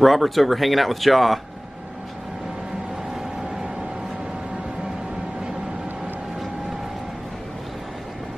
Robert's over hanging out with Jah.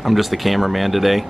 I'm just the cameraman today.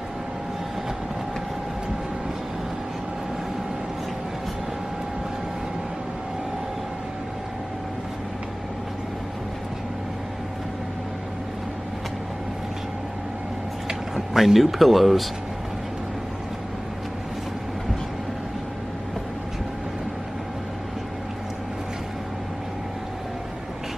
My new pillows.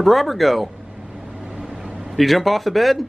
Where'd Robert go? Did he jump off the bed?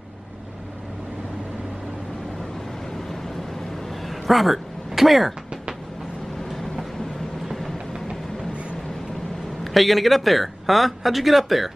Robert, come here. How you gonna get up there? Huh? How'd you get up there?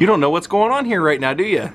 You don't know what's going on here right now, do you?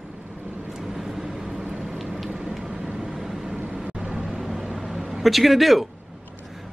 What you gonna do?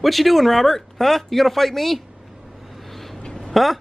What you doing, Robert? Huh? You gonna fight me? Huh?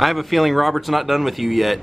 I have a feeling Robert's not done with you yet.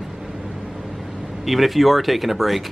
Even if you are taking a break.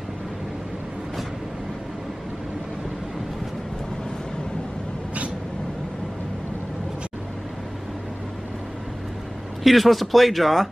He just wants to play, Jah.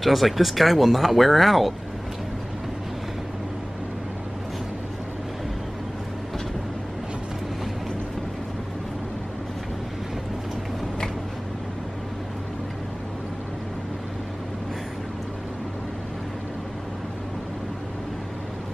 Jah's like, this guy will not wear out.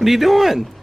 What are you doing?